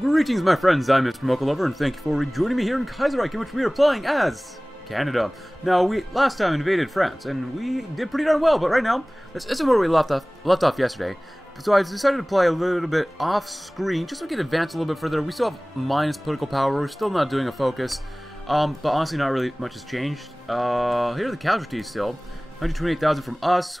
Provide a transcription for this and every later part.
Greetings, my friends. I'm Mr. Mochalover, and thank you for rejoining me here in Kaiserreich, in which we are playing as Canada. Now, we last time invaded France, and we did pretty darn well. But right now, this isn't where we left off left off yesterday. So I decided to play a little bit off screen, just so we could advance a little bit further. We still have minus political power. We're still not doing a focus, um, but honestly, not really much has changed. Uh, here are the casualties still: 128,000 from us.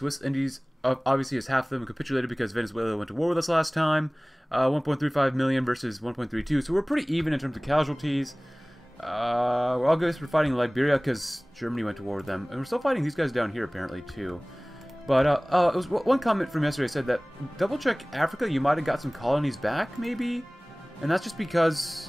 West Indies obviously has half of them capitulated because Venezuela went to war with us last time. Uh, 1.35 million versus 1.32, so we're pretty even in terms of casualties. Uh, we're all good for fighting Liberia because Germany went to war with them, and we're still fighting these guys down here apparently too. But uh, uh, it was one comment from yesterday said that double check Africa, you might have got some colonies back maybe, and that's just because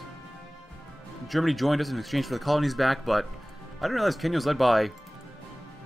Germany joined us in exchange for the colonies back. But I didn't realize Kenya was led by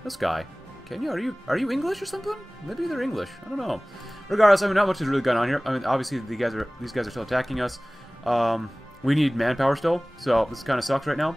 this guy. Kenya, are you are you English or something? Maybe they're English. I don't know. Regardless, I mean, not much has really gone on here. I mean, obviously, the guys are these guys are still attacking us. Um, we need manpower still, so this kind of sucks right now.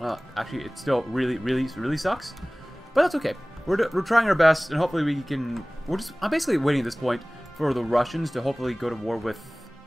Uh, actually, it still really, really, really sucks. But that's okay. We're, we're trying our best, and hopefully we can... We're just... I'm basically waiting at this point for the Russians to hopefully go to war with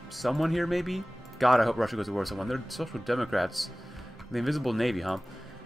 someone here, maybe? God, I hope Russia goes to war with someone. They're Social Democrats. The Invisible Navy, huh?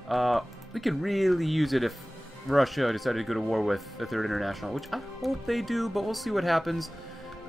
Uh, we could really use it if Russia decided to go to war with the Third International, which I hope they do, but we'll see what happens.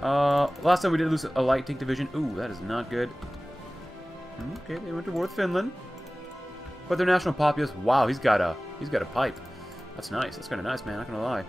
Uh, last time we did lose a light tank division. Ooh, that is not good. Okay, they went to war with Finland. But their national populace, wow, he's got a he's got a pipe. That's nice. That's kind of nice, man. Not gonna lie.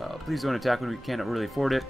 Uh, please don't attack when we can't really afford it.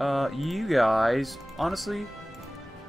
Uh, you guys, honestly,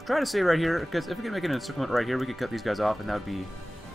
try to stay right here because if we can make an encirclement right here, we could cut these guys off, and that would be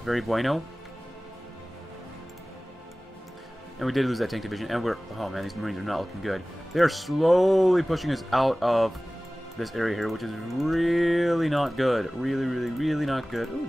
very bueno. And we did lose that tank division, and we're... Oh, man, these Marines are not looking good. They are slowly pushing us out of this area here, which is really not good. Really, really, really not good. Ooh,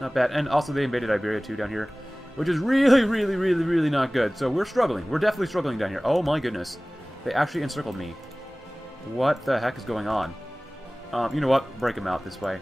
not bad. And also, they invaded Iberia, too, down here, which is really, really, really, really not good. So we're struggling. We're definitely struggling down here. Oh, my goodness. They actually encircled me. What the heck is going on? Um, you know what? Break them out this way.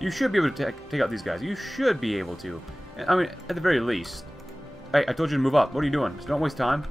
You should be able to take out these guys. You should be able to. I mean, at the very least. Hey, I told you to move up. What are you doing? Just don't waste time.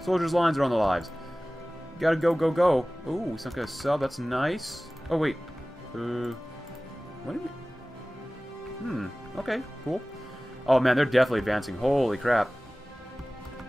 Soldiers' lines are on the lives. Gotta go, go, go. Ooh, kind of sub. That's nice. Oh, wait. Uh, we... Hmm. Okay, cool. Oh, man, they're definitely advancing. Holy crap.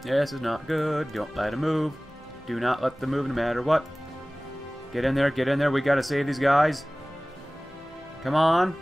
This is not good. Don't let them move. Do not let them move no matter what. Get in there, get in there. We gotta save these guys. Come on.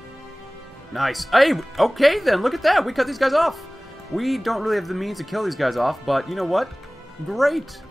Nice. Hey, okay then. Look at that. We cut these guys off. We don't really have the means to kill these guys off, but you know what? Great!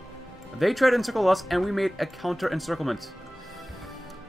They tried to encircle us, and we made a counter-encirclement.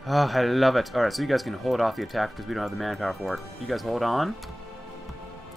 Oh, I love it. Alright, so you guys can hold off the attack because we don't have the manpower for it. You guys hold on.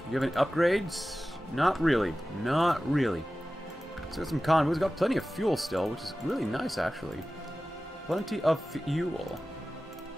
You have any upgrades? Not really. Not really. So got some convoys. We've got plenty of fuel still, which is really nice, actually. Plenty of fuel.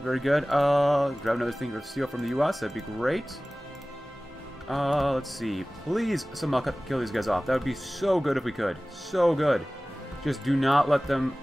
Very good. Uh, grab another thing of steel from the U.S. That'd be great. Uh, let's see. Please somehow kill these guys off. That would be so good if we could. So good. Just do not let them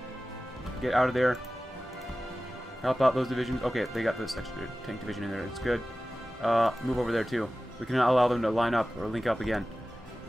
get out of there. Help out those divisions. Okay, they got this extra tank division in there. It's good. Uh, move over there too. We cannot allow them to line up or link up again.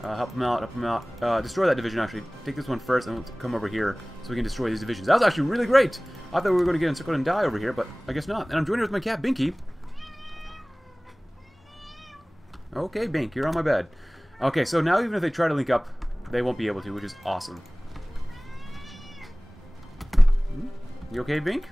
Uh, help them out, help them out. Uh, destroy that division, actually. Take this one first, and come over here so we can destroy these divisions. That was actually really great. I thought we were going to get encircled and die over here, but I guess not. And I'm joining with my cat, Binky. Okay, Bink, you're on my bed. Okay, so now even if they try to link up, they won't be able to, which is awesome. Hmm? You okay, Bink?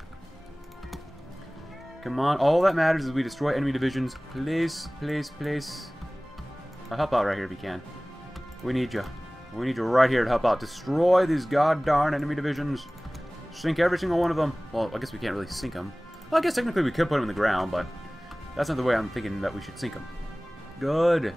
Come on, all that matters is we destroy enemy divisions. Please, please, please. I'll help out right here if you can. We need you. We need you right here to help out. Destroy these god darn enemy divisions. Sink every single one of them. Well, I guess we can't really sink them. Well, I guess technically we could put them in the ground, but that's not the way I'm thinking that we should sink them. Good.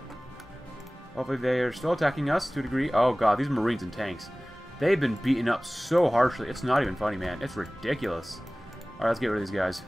Hopefully they are still attacking us to a degree. Oh god, these marines and tanks. They've been beaten up so harshly. It's not even funny, man. It's ridiculous. Alright, let's get rid of these guys.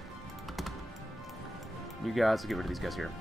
You guys, let's get rid of these guys here.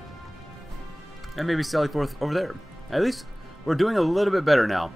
And maybe Sally Forth over there. At least we're doing a little bit better now.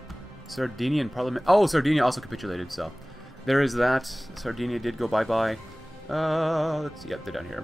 Sardinian Parliament. Oh, Sardinia also capitulated, so there is that. Sardinia did go bye-bye. Uh, let's see. Yep, they're down here.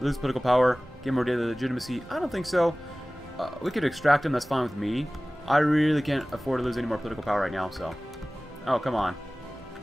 Lose political power. Get more daily legitimacy. I don't think so. Uh, we could extract him, that's fine with me. I really can't afford to lose any more political power right now, so... Oh, come on.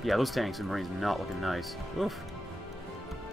Yeah, those tanks and marines not looking nice. Oof.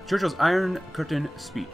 Churchill's Iron Curtain speech.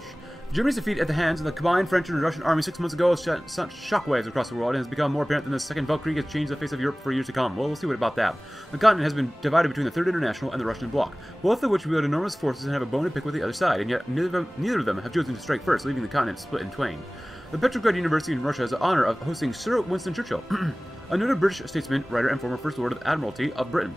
Germany's defeat at the hands of the combined French and Russian army six months ago has sent shockwaves across the world and has become more apparent than the Second Weltkrieg has changed the face of Europe for years to come. Well, we'll see what about that. The continent has been divided between the Third International and the Russian bloc, both of which wield enormous forces and have a bone to pick with the other side, and yet neither of them have chosen to strike first, leaving the continent split in twain. The Petrograd University in Russia has the honor of hosting Sir Winston Churchill, a noted British statesman, writer, and former First Lord of the Admiralty of Britain.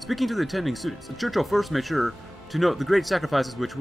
Speaking to the attending students, Churchill first made sure to note the great sacrifices which,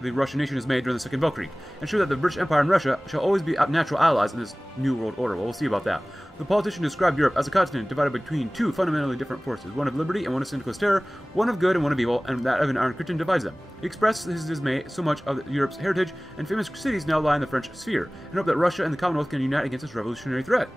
the Russian nation has made during the Second Weltkrieg, and show that the British Empire and Russia shall always be natural allies in this new world order. Well, we'll see about that. The politician described Europe as a continent divided between two fundamentally different forces, one of liberty and one of syndicalist terror, one of good and one of evil, and that of an iron curtain divides them. He expressed his dismay so much of Europe's heritage and famous cities now lie in the French sphere, and hoped that Russia and the Commonwealth can unite against this revolutionary threat.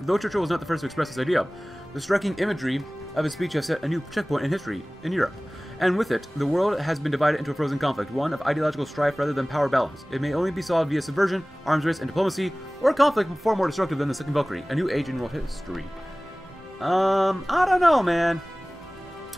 Though Churchill was not the first to express this idea, the striking imagery of his speech has set a new checkpoint in history in Europe. And with it, the world has been divided into a frozen conflict, one of ideological strife rather than power balance. It may only be solved via subversion, arms race, and diplomacy, or a conflict far more destructive than the Second Weltkrieg, a new age in world history. Um, I don't know, man.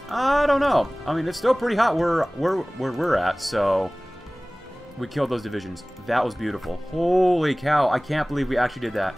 I don't know. I mean, it's still pretty hot where, where, where we're at, so... We killed those divisions. That was beautiful. Holy cow, I can't believe we actually did that.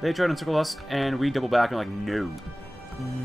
They tried to encircle us, and we double back and like, no.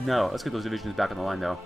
No. Let's get those divisions back on the line, though.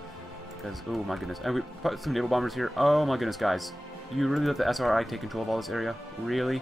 Because, oh my goodness. And we put some naval bombers here. Oh my goodness, guys. You really let the SRI take control of all this area? Really?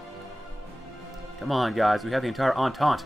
Come on, guys. We have the entire Entente.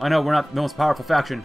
I know we're not the most powerful faction,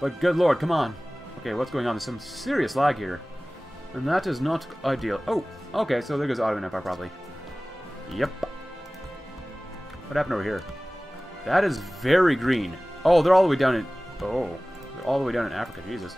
but good lord, come on. Okay, what's going on? There's some serious lag here. And that is not ideal. Oh, okay, so there goes Ottoman Empire, probably. Yep. What happened over here? That is very green. Oh, they're all the way down in... Oh, they're all the way down in Africa, Jesus.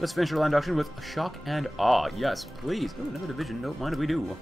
Let's finish our land auction with Shock and Awe. Yes, please. Ooh, another division. Don't mind if we do.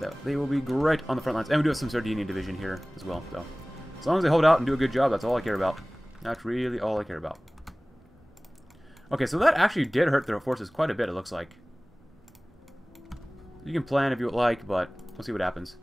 That, they will be great on the front lines. And we do have some Sardinia division here as well. So, as long as they hold out and do a good job, that's all I care about. That's really all I care about. Okay, so that actually did hurt their forces quite a bit, it looks like. You can plan if you like, but we'll see what happens.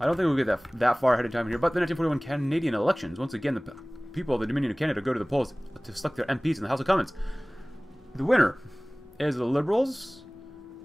I don't think we'll get that, that far ahead of time here, but the 1941 Canadian elections, once again, the people of the Dominion of Canada go to the polls to select their MPs in the House of Commons. The winner is the Liberals,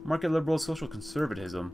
Market Liberals, Social Conservatism.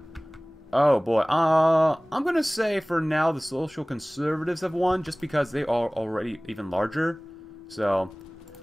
Oh boy, uh, I'm gonna say for now the Social Conservatives have won just because they are already even larger. So,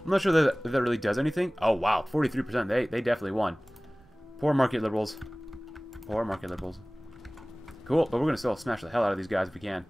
I'm not sure that that really does anything. Oh wow, 43%, they, they definitely won. Poor Market Liberals. Poor Market Liberals. Cool, but we're gonna still smash the hell out of these guys if we can.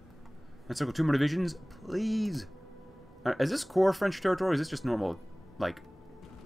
And circle two more divisions, please. Right, is this core French territory, or is this just normal, like,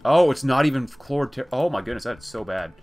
Oh, it's not even chlored. Oh my goodness, that's so bad.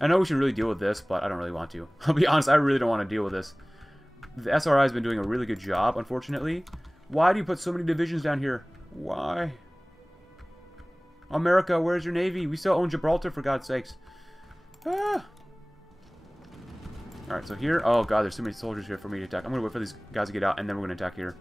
I know we should really deal with this, but I don't really want to. I'll be honest, I really don't want to deal with this. The SRI has been doing a really good job, unfortunately. Why do you put so many divisions down here? Why? America, where's your navy? We still own Gibraltar, for God's sakes. Ah. Alright, so here... Oh, God, there's too many soldiers here for me to attack. I'm going to wait for these guys to get out, and then we're going to attack here.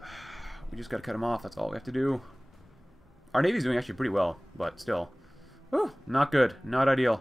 We just got to cut them off. That's all we have to do. Our Navy's doing actually pretty well, but still. Whew, not good. Not ideal.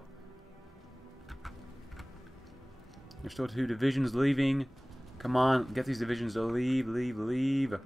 There's still two divisions leaving. Come on, get these divisions to leave, leave, leave.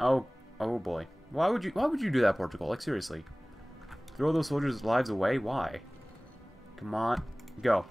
Oh, oh boy. Why would you, why would you do that, Portugal? Like, seriously. Throw those soldiers' lives away? Why? Come on. Go.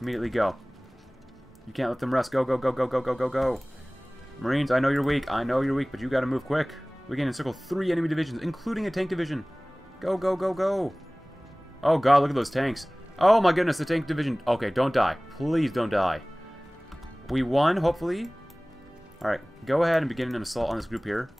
Immediately go. You can't let them rest. Go, go, go, go, go, go, go, go. Marines, I know you're weak. I know you're weak, but you gotta move quick. We can encircle three enemy divisions, including a tank division. Go, go, go, go. Oh god, look at those tanks. Oh my goodness, the tank division. Okay, don't die. Please don't die. We won, hopefully. Alright, go ahead and begin an assault on this group here.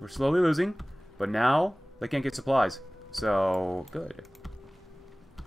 We're slowly losing, but now they can't get supplies. So, good.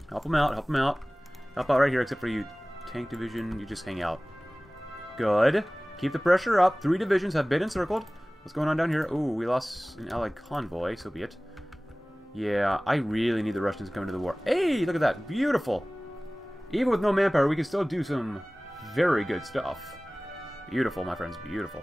Help them out, help them out. Help out right here, except for you tank division, you just hang out. Good. Keep the pressure up. Three divisions have been encircled. What's going on down here? Ooh, we lost an allied convoy, so be it. Yeah, I really need the Russians to come into the war. Hey, look at that. Beautiful. Even with no manpower, we can still do some very good stuff. Beautiful, my friends. Beautiful.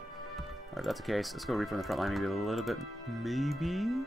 Alright, that's the case. Let's go reform the front line maybe a little bit. Maybe?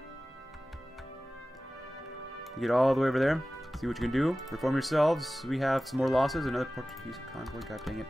Get all the way over there. See what you can do. Reform yourselves. We have some more losses. Another Portuguese convoy. God dang it.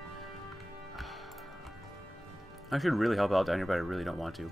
I should really help out down here, but I really don't want to.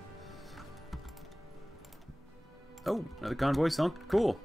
Oh, another convoy sunk. Cool.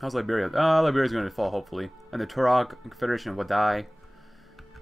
How's Liberia? Ah, uh, Liberia's going to fall, hopefully. And the Turok Confederation will die.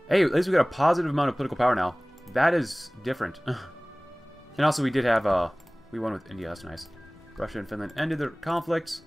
Hey, at least we got a positive amount of political power now. That is different. and also, we did have, uh, we won with India. That's nice. Russia and Finland ended their conflicts.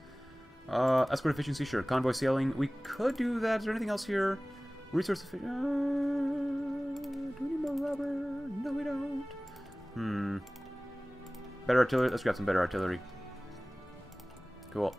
Uh, escort efficiency, sure. Convoy sailing. We could do that. Is there anything else here? Resource. Uh, do we need more rubber? No, we don't. Hmm. Better artillery. Let's grab some better artillery. Cool.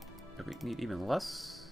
We need even less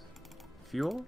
fuel,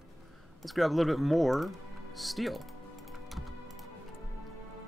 let's grab a little bit more steel.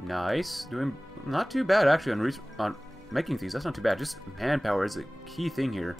Nice. Doing not too bad, actually, on, on making these. That's not too bad. Just manpower is the key thing here.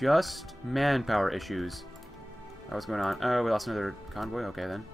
Just manpower issues. What's going on? Oh, we lost another convoy? Okay, then.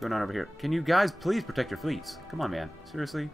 Going on over here? Can you guys please protect your fleets? Come on, man. Seriously?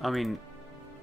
I mean,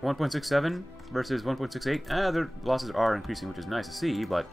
1.67 versus 1.68. Ah, their losses are increasing, which is nice to see, but...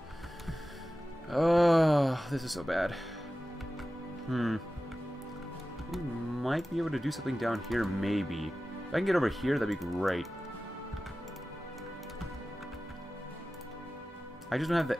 Oh, this is so bad. Hmm. We might be able to do something down here, maybe. If I can get over here, that'd be great. I just don't have the,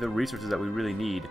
the resources that we really need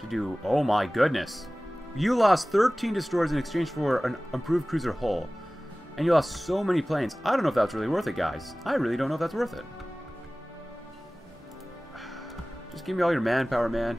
to do... Oh my goodness! You lost 13 destroyers in exchange for an improved cruiser hull. And you lost so many planes. I don't know if that's really worth it, guys. I really don't know if that's worth it. Just give me all your manpower, man.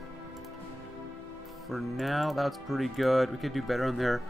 For now, that's pretty good. We could do better on there.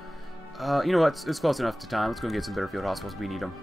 Uh, you know what? It's, it's, close enough to time. Let's go and get some better field hospitals. We need them.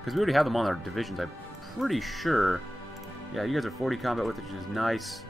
Because we already have them on our divisions, I'm pretty sure. Yeah, you guys are 40 combat with, which is nice.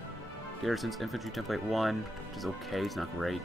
Garrison's infantry template 1, which is okay. It's not great.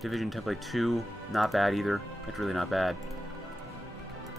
Division template 2, not bad either. It's really not bad.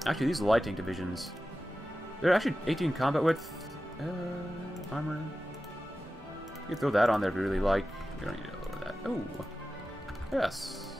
Actually, these light tank divisions, they're actually 18 combat width. Uh, armor. You can throw that on there if you really like. You don't need to lower that. Oh, yes.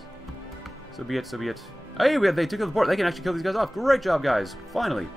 So be it, so be it. Hey, we have, they took out the port. They can actually kill these guys off. Great job, guys. Finally.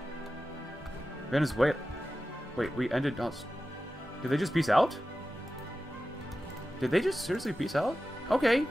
Venezuela. Wait, we ended... Did they just peace out? Did they just seriously peace out? Okay.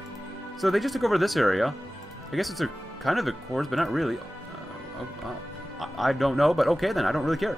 So they just took over this area. I guess it's a kind of the cores, but not really. Uh, uh, I don't know, but okay then. I don't really care.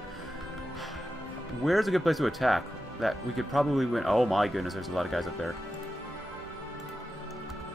Where's a good place to attack? That we could probably win. Oh my goodness, there's a lot of guys up there.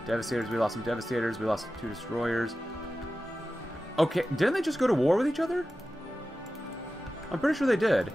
Devastators, we lost some Devastators. We lost two Destroyers. Okay, didn't they just go to war with each other? I'm pretty sure they did.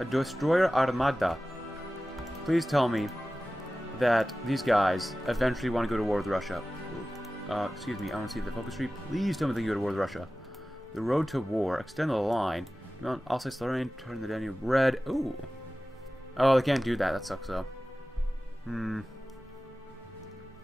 A Destroyer Armada. Please tell me that these guys eventually want to go to war with Russia. Uh, excuse me, I want to see the focus tree. Please tell me they can go to war with Russia. The road to war. Extend the line. Mount Alsace Lorraine. Turn the Danube red. Ooh. Oh, they can't do that. That sucks, though. Hmm.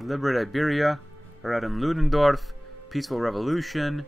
Liberate Iberia. in Ludendorff. Peaceful Revolution.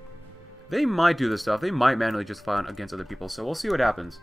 They might do this stuff. They might manually just fight against other people. So we'll see what happens.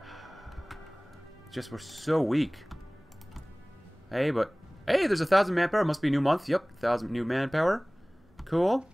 Just we're so weak. Hey, but... Hey, there's a thousand manpower. Must be new month. Yep, thousand new manpower. Cool.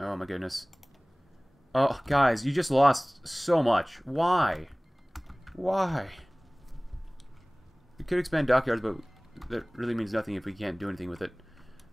Oh, my goodness. Oh, guys, you just lost so much. Why? Why? We could expand dockyards, but that really means nothing if we can't do anything with it.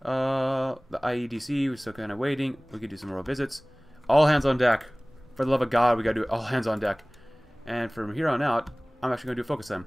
Uh, the IEDC, we're still kind of waiting. We could do some more visits. All hands on deck. For the love of God, we gotta do it. All hands on deck. And from here on out, I'm actually gonna do a focus then.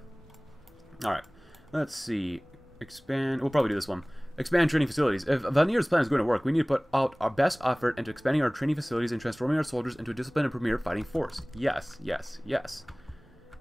Alright. Let's see. Expand. We'll probably do this one. Expand training facilities. If Vanir's plan is going to work, we need to put out our best effort into expanding our training facilities and transforming our soldiers into a disciplined and premier fighting force. Yes, yes, yes.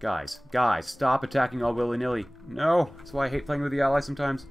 Guys, guys, stop attacking all willy-nilly. No, that's why I hate playing with the allies sometimes.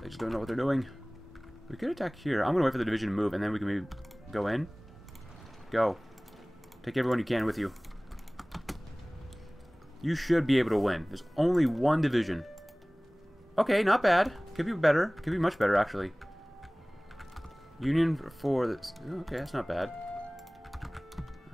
They just don't know what they're doing. We could attack here. I'm going to wait for the division to move, and then we can maybe go in. Go. Take everyone you can with you. You should be able to win. There's only one division. Okay, not bad. Could be better. Could be much better, actually. Union for this. Okay, that's not bad.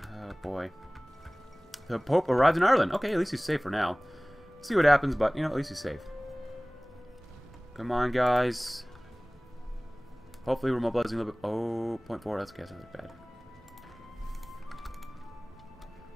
Oh, boy. The Pope arrived in Ireland. Okay, at least he's safe for now. See what happens, but, you know, at least he's safe. Come on, guys. Hopefully we're mobilizing a little bit. Oh, 0.4. That's okay. That's not bad.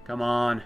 Come on.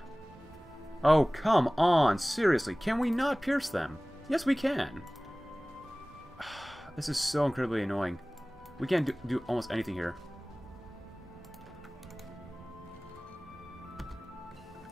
Oh, come on. Seriously. Can we not pierce them? Yes, we can. This is so incredibly annoying. We can't do, do almost anything here.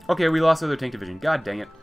Okay, we lost the other tank division. God dang it.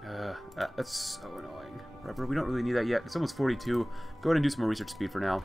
Uh, that, that's so annoying. Rubber, we don't really need that yet. It's almost 42. Go ahead and do some more research speed for now.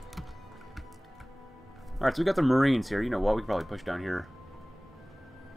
Alright, so we got the Marines here. You know what? We can probably push down here.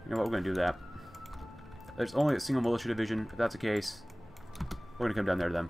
You know what? We're going to do that. There's only a single militia division. If that's the case, we're going to come down there to them.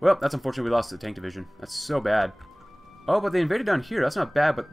Well, that's unfortunate we lost the tank division. That's so bad. Oh, but they invaded down here. That's not bad, but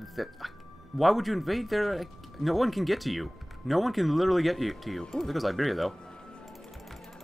why would you invade there? No one can get to you. No one can literally get you to you. Ooh, there goes Liberia, though.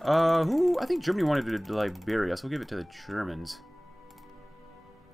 Uh, who? I think Germany wanted to Liberia, so we'll give it to the Germans.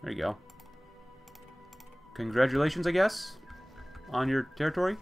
There you go. Congratulations, I guess, on your territory.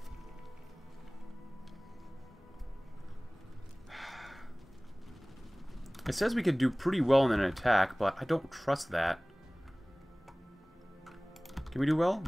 It says we could do pretty well in an attack, but I don't trust that. Can we do well?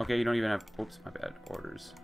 Okay, you don't even have... Oops, my bad. Orders.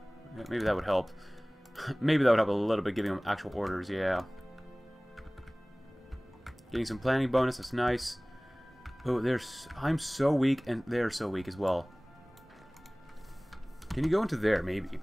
Maybe that would help. Maybe that would help a little bit, giving them actual orders, yeah. Getting some planning bonus, that's nice. Oh, there's... I'm so weak, and they're so weak as well. Can you go into there, maybe?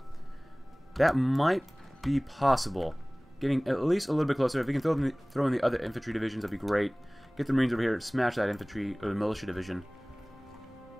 That might be possible. Getting at least a little bit closer. If we can throw in the, throw in the other infantry divisions, that'd be great. Get the Marines over here, smash that infantry, or the militia division.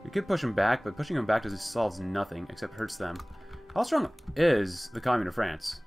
We could push them back, but pushing them back does solves nothing, except hurts them. How strong is the Commune of France?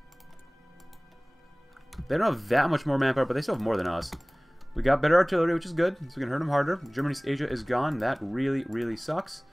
They don't have that much more manpower, but they still have more than us. We got better artillery, which is good, so we can hurt them harder. Germany's Asia is gone. That really, really sucks.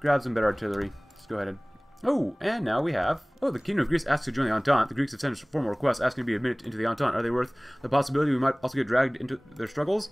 Grab some better artillery. Let's go ahead and... Oh, and now we have... Oh, the Kingdom of Greece asks to join the Entente. The Greeks have sent a formal requests asking to be admitted into the Entente. Are they worth the possibility we might also get dragged into their struggles?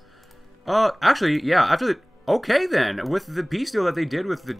Uh, actually, yeah, after the... Okay, then. With the peace deal that they did with the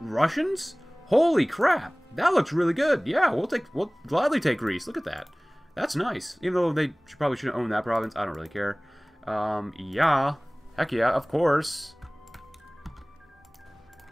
Russians? Holy crap. That looks really good. Yeah, we'll take... We'll gladly take Greece. Look at that. That's nice. Even though they should, probably shouldn't own that province. I don't really care. Um, yeah. Heck yeah, of course.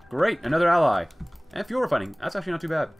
Great, another ally. And fuel refining. That's actually not too bad.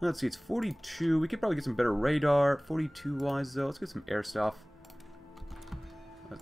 Let's see, it's 42. We could probably get some better radar. 42-wise, though. Let's get some air stuff.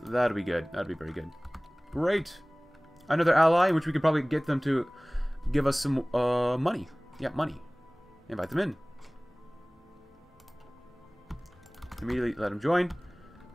That'll be good. That'll be very good. Great. Another ally, which we could probably get them to give us some uh, money. Yeah, money. Invite them in. Immediately let them join.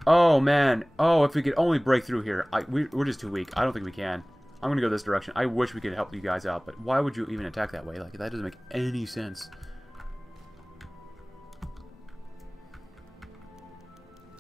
Oh, man. Oh, if we could only break through here. I, we, we're just too weak. I don't think we can. I'm to go this direction. I wish we could help you guys out, but why would you even attack that way? Like, that doesn't make any sense.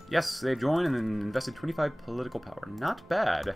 Yes, they've joined and invested 25 political power. Not bad.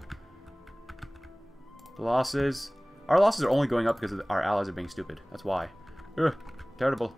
Losses. Our losses are only going up because our allies are being stupid. That's why. Ugh, terrible.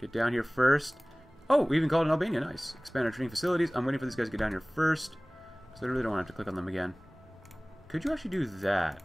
Get down here first. Oh, we even called in Albania. Nice. Expand our training facilities. I'm waiting for these guys to get down here first. So I really don't want to have to click on them again. Could you actually do that?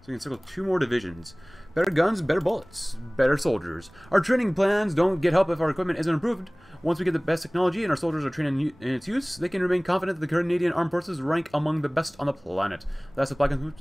So we can circle two more divisions. Better guns, better bullets, better soldiers. Our training plans don't get help if our equipment isn't improved. Once we get the best technology and our soldiers are trained in, its use, they can remain confident that the Canadian Armed Forces rank among the best on the planet. That's supply consumption.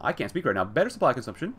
I can't speak right now. Better supply consumption,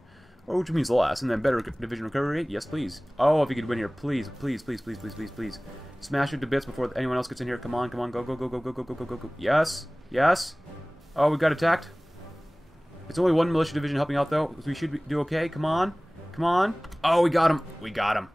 or which means less, and then better division recovery? Yes, please. Oh, if you could win here. Please, please, please, please, please, please, please. Smash it to bits before anyone else gets in here. Come on, come on. Go, go, go, go, go, go, go, go, go, go. Yes. Yes. Oh, we got attacked. It's only one militia division helping out, though. We should do okay. Come on. Come on. Oh, we got him. We got him.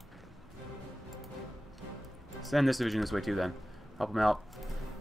Send this division this way, too, then. Help them out.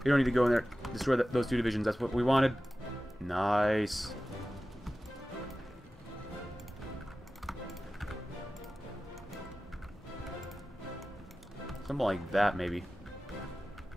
We don't need to go in there. Destroy the, those two divisions. That's what we wanted. Nice. Something like that, maybe.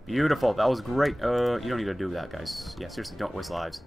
Beautiful. That was great. Uh, you don't need to do that, guys. Yeah, seriously, don't waste lives.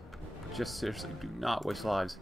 Just seriously, do not waste lives.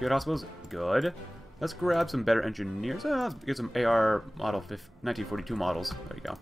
Good hospitals? Good. Let's grab some better engineers. Uh, let's get some AR model 1942 models. There you go.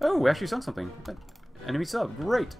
Oh, we actually sunk something. Enemy sub. Great.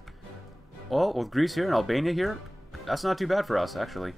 Well, with Greece here and Albania here, that's not too bad for us, actually.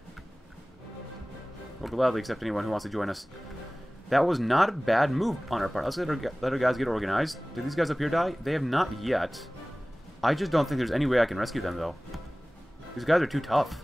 We'll gladly accept anyone who wants to join us. That was not a bad move on our part. Let's let our, let our guys get organized. Did these guys up here die? They have not yet. I just don't think there's any way I can rescue them, though. These guys are too tough.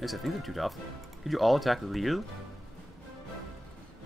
Yes, I think they're too tough. Could you all attack Lille?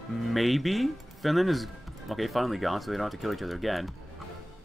Maybe? Finland is, okay, finally gone, so they don't have to kill each other again.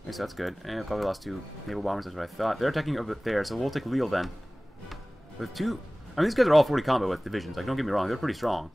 Okay, so that's good. And probably lost two naval bombers, that's what I thought. They're attacking over there, so we'll take Lille then. With two... I mean, these guys are all 40 combat with divisions. Like, don't get me wrong, they're pretty strong.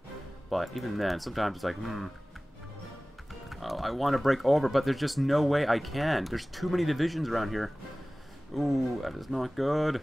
But even then, sometimes it's like, hmm... Oh, I want to break over, but there's just no way I can. There's too many divisions around here. Ooh, that is not good.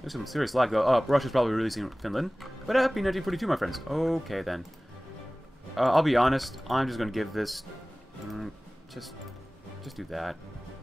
There's some serious lag, though. Oh, Russia's probably releasing Finland. But happy 1942, my friends. Okay, then. Uh, I'll be honest. I'm just going to give this... Mm, just just do that.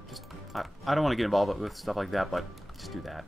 Just I, I don't want to get involved with stuff like that, but just do that.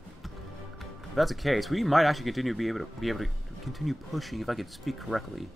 If that's the case, we might actually continue to be able to be able to continue pushing if I could speak correctly.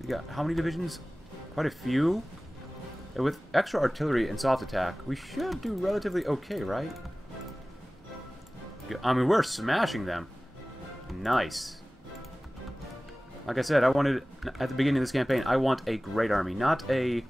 We got how many divisions? Quite a few. And with extra artillery and soft attack, we should do relatively okay, right? I mean, we're smashing them. Nice. Like I said, I wanted, at the beginning of this campaign, I want a great army, not a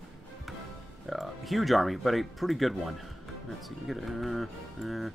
uh, huge army, but a pretty good one. Let's see, we get uh, uh,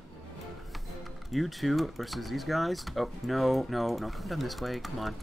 you two versus these guys. Oh, no, no, no, come down this way, come on.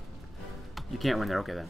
You can't win there, okay then.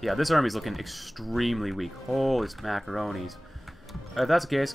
Yeah, this army's looking extremely weak. Holy macaronis. Uh, if that's the case,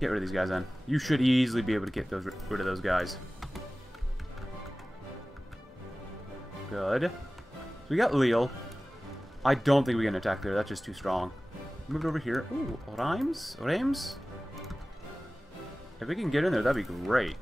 get rid of these guys then. You should easily be able to get those rid of those guys. Good. So we got Lille. I don't think we can attack there. That's just too strong. Move it over here. Ooh, Reims? Reims? If we can get in there, that'd be great.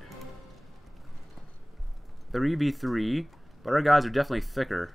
3v3. But our guys are definitely thicker.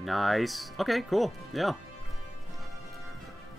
Nice. Okay, cool. Yeah.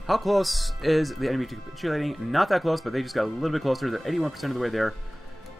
How close is the enemy to capitulating? Not that close, but they just got a little bit closer. They're 81% of the way there.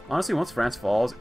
Honestly, once France falls,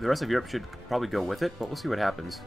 the rest of Europe should probably go with it, but we'll see what happens.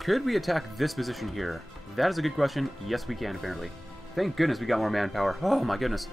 Could we attack this position here? That is a good question. Yes, we can, apparently. Thank goodness we got more manpower. Oh, my goodness.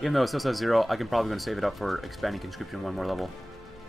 Even though it still says zero, I can probably going to save it up for expanding conscription one more level.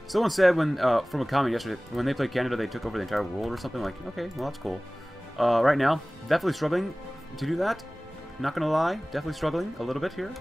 Someone said when uh, from a comment yesterday, when they played Canada, they took over the entire world or something. Like, okay, well, that's cool. Uh, right now, definitely struggling to do that. Not to lie, definitely struggling a little bit here.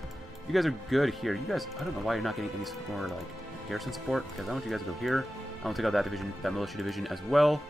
You guys are good here. You guys, I don't know why you're not getting any more, like, garrison support, because I want you guys to go here. I want to take out that division, that militia division as well.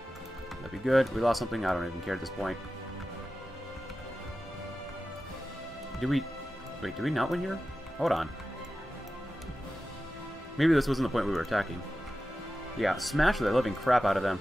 That'd be good. We lost something. I don't even care at this point. Did we... Wait, do we not win here? Hold on. Maybe this wasn't the point we were attacking. Yeah, smash the living crap out of them.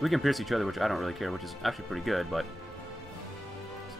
We can pierce each other, which I don't really care, which is actually pretty good, but...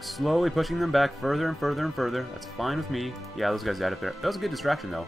Slowly pushing them back further and further and further. That's fine with me. Yeah, those guys died up there. That was a good distraction, though.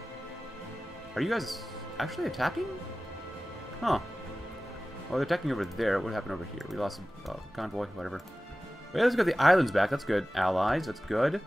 Are you guys actually attacking? Huh. Well, they're attacking over there. What happened over here? We lost a uh, convoy, whatever. Yeah, let's get the islands back. That's good. Allies, that's good.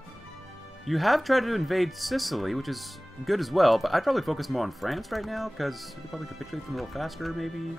You have tried to invade Sicily, which is good as well, but I'd probably focus more on France right now, because we could probably capitulate them a little faster, maybe.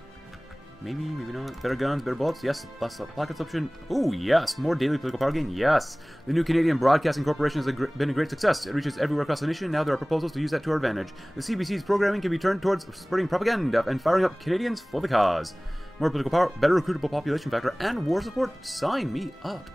Maybe, maybe not. Better guns, better bullets. Yes, less plot consumption. Oh, yes. More daily political power gain. Yes. The new Canadian Broadcasting Corporation has been a great success. It reaches everywhere across the nation. Now there are proposals to use that to our advantage. The CBC's programming can be turned towards spreading propaganda and firing up Canadians for the cause. More political power, better recruitable population factor, and war support. Sign me up.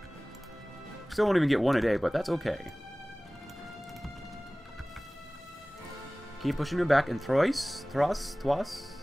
Still won't even get one a day, but that's okay. Keep pushing them back. And Throis? Thros? Thwas?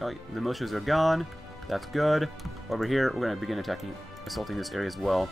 Oh, the militias are gone. That's good. Over here, we're going to begin attacking, assaulting this area as well.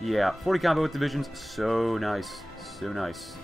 Yeah, 40 combat with divisions. So nice. So nice.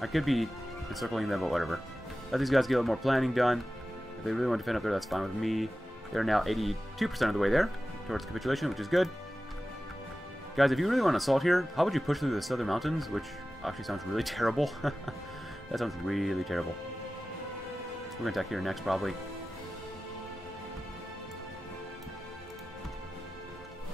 I could be encircling them, but whatever. Let these guys get a little more planning done. They really want to defend up there, that's fine with me. They're now 82% of the way there towards capitulation, which is good. Guys, if you really want to assault here, how would you push through the southern mountains, which actually sounds really terrible. that sounds really terrible. We're going to attack here next, probably.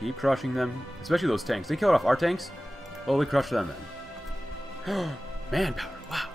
Keep crushing them. Especially those tanks. They killed off our tanks. Well, we crushed them then. manpower. Wow.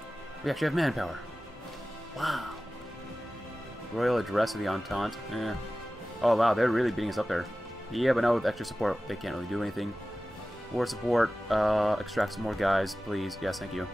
We actually have manpower. Wow. Royal Address of the Entente. Eh. Oh, wow. They're really beating us up there. Yeah, but now with extra support, they can't really do anything. War support. Uh, extract some more guys, please. Yes, thank you.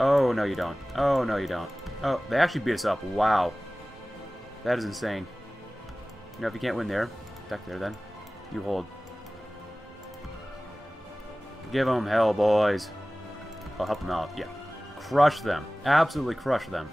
Oh, no you don't. Oh, no you don't. Oh, they actually beat us up. Wow. That is insane. You know, if you can't win there, attack there then. You hold. Give them hell, boys. I'll help them out. Yeah. Crush them. Absolutely crush them.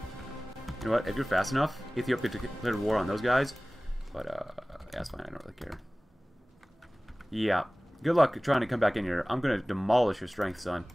You know what? If you're fast enough, Ethiopia declared war on those guys. But, uh, that's fine. I don't really care. Yeah. Good luck trying to come back in here. I'm going to demolish your strength, son.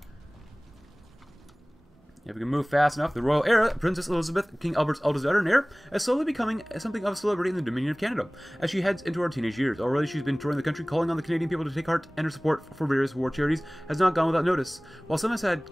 If we can move fast enough, the royal era, Princess Elizabeth, King Albert's eldest daughter and heir, is slowly becoming something of a celebrity in the Dominion of Canada. As she heads into her teenage years, already she's been touring the country, calling on the Canadian people to take heart, and her support for various war charities has not gone without notice. While some has had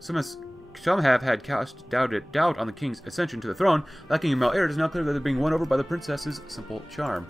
some has some have had cast doubted doubt on the king's ascension to the throne, lacking a male heir, it is now clear that they're being won over by the princess's simple charm.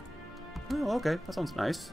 Oh, okay, that sounds nice.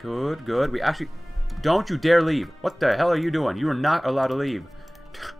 Good, good. We actually... Don't you dare leave. What the hell are you doing? You are not allowed to leave.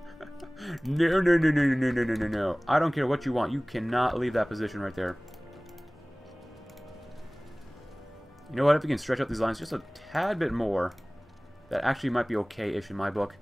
no, no, no, no, no, no, no, no, no. I don't care what you want. You cannot leave that position right there. You know what? If we can stretch out these lines just a tad bit more, that actually might be okay-ish in my book.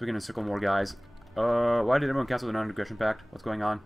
We can encircle more guys. Uh, why did everyone cancel the non-aggression pact? What's going on?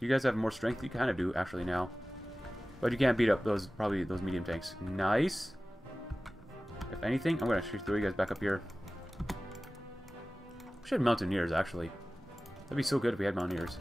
You guys have more strength? You kind of do, actually, now. But you can't beat up those, probably, those medium tanks. Nice. If anything, I'm going to throw you guys back up here. We should have Mountaineers, actually. That'd be so good if we had Mountaineers.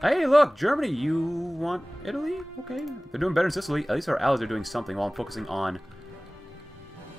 Hey, look! Germany, you want Italy? Okay. They're doing better in Sicily. At least our allies are doing something while I'm focusing on...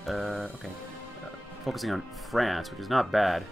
Uh, okay. Uh, focusing on France, which is not bad.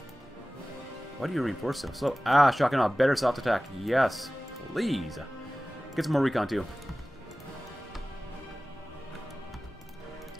Why do you reinforce so slow? Ah, shocking off. Better soft attack. Yes. Please. Get some more recon, too.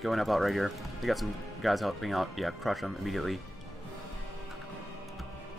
Going up out right here. We got some guys helping out. Yeah, crush them immediately.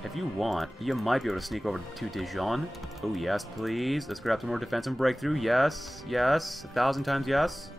If you want, you might be able to sneak over to Dijon. Oh, yes, please. Let's grab some more defense and breakthrough. Yes, yes. A thousand times yes.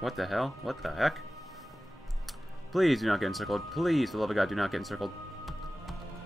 What the hell? What the heck? Please do not get encircled. Please, for the love of God, do not get encircled.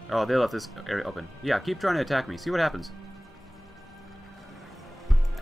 Oh, they left this area open. Yeah, keep trying to attack me. See what happens.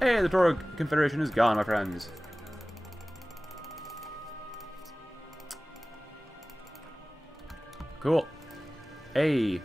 Hey, the Toro Confederation is gone, my friends. Cool. A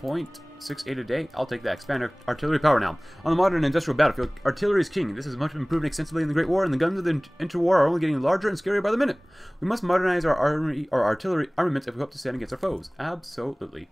point six eight a day. I'll take that. Expand our artillery power now. On the modern industrial battlefield, artillery is king. This has much improved extensively in the Great War, and the guns of the interwar are only getting larger and scarier by the minute. We must modernize our army, our artillery armaments if we hope to stand against our foes. Absolutely.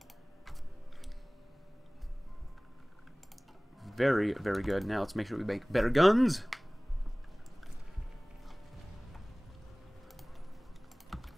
Very, very good. Now let's make sure we make better guns.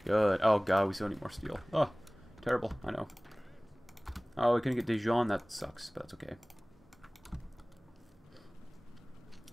Good. Oh god, we still need more steel. Oh, Terrible, I know. Oh, we couldn't get Dijon. That sucks, but that's okay.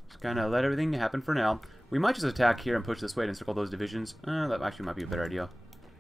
Just kind of let everything happen for now. We might just attack here and push this way and encircle those divisions. Uh, that actually might be a better idea.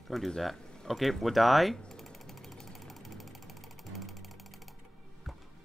Go and do that. Okay, Wadai.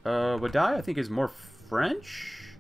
Uh, Wadai, I think, is more French?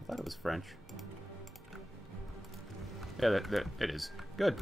I thought it was French. Yeah, that, that, it is. Good.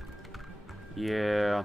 Yeah.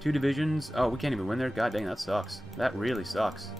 Two divisions. Oh, we can't even win there? God dang, that sucks. That really sucks.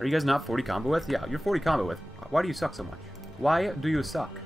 Are you guys not 40 combo with? Yeah, you're 40 combo with. Why do you suck so much? Why do you suck?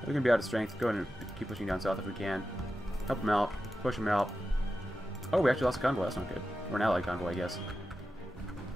We're going to be out of strength. Go ahead and keep pushing down south if we can. Help them out. Push them out. Oh, we actually lost a convoy. That's not good. Or an allied convoy, I guess.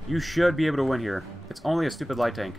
You should be able to win here. It's only a stupid light tank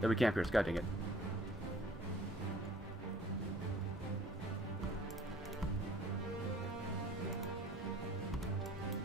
that we can't pierce. God dang it.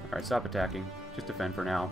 Alright, stop attacking. Just defend for now.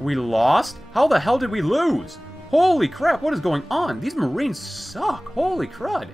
We lost? How the hell did we lose? Holy crap, what is going on? These Marines suck. Holy crud.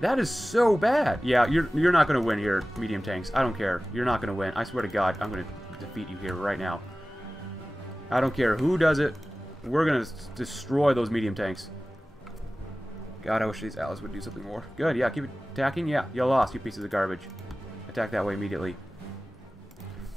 That is so bad. Yeah, you're, you're not going to win here, medium tanks. I don't care. You're not going to win. I swear to God, I'm going to defeat you here right now. I don't care who does it. We're going to destroy those medium tanks. God, I wish these allies would do something more. Good, yeah, keep attacking. Yeah, you lost, you pieces of garbage. Attack that way immediately.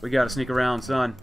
We gotta sneak around, son.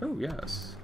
Oh, yes.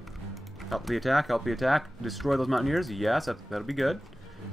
Help the attack, help the attack. Destroy those mountaineers. Yes, that, that'll be good.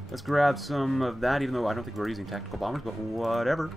Let's grab some of that, even though I don't think we're using tactical bombers, but whatever.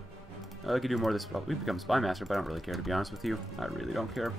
Uh, I could do more of this. Well, we've become Spy Master, but I don't really care, to be honest with you. I really don't care.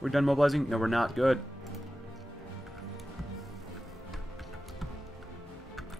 We're done mobilizing? No, we're not. Good.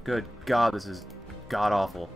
Good god, this is god-awful.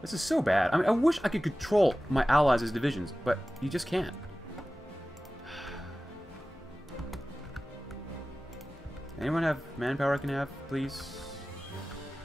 This is so bad. I mean, I wish I could control my allies as divisions, but you just can't. Anyone have manpower I can have, please?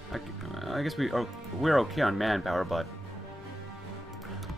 I, I guess we oh, we're okay on manpower, but...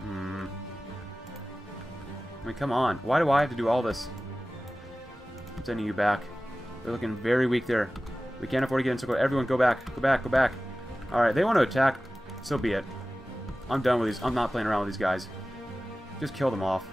Hmm. I mean, come on. Why do I have to do all this? I'm sending you back. They're looking very weak there. We can't afford to get in circle. Everyone go back. Go back. Go back. Alright, they want to attack. So be it. I'm done with these. I'm not playing around with these guys. Just kill them off.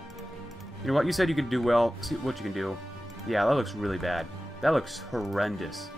You know what? You said you could do well. See what you can do. Yeah, that looks really bad. That looks horrendous.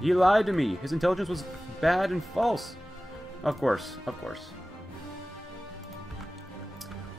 He lied to me. His intelligence was bad and false. Of course. Of course.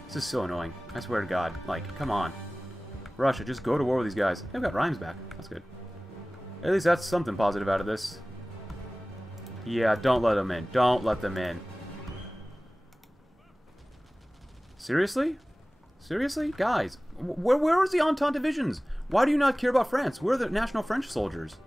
This is so annoying. I swear to God. Like, come on. Russia, just go to war with these guys. They've got Reims back. That's good. At least that's something positive out of this. Yeah, don't let them in. Don't let them in. Seriously? Seriously? Guys, where, where is the Entente divisions? Why do you not care about France? We're the national French soldiers.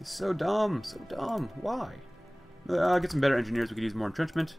It's so dumb. So dumb. Why? Uh, get some better engineers. We could use more entrenchment.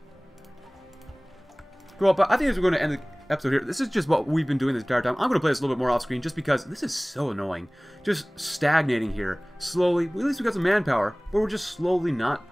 Cool, but I think as we're going to end episode here, this is just what we've been doing this entire time. I'm going to play this a little bit more off screen just because this is so annoying. Just stagnating here. Slowly. Well, at least we got some manpower, but we're just slowly not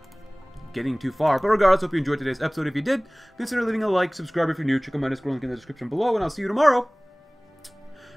getting too far. But regardless, hope you enjoyed today's episode. If you did, consider leaving a like, subscribe if you're new, check out my Discord link in the description below, and I'll see you tomorrow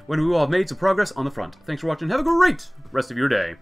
when we will have made some progress on the front. Thanks for watching. Have a great rest of your day.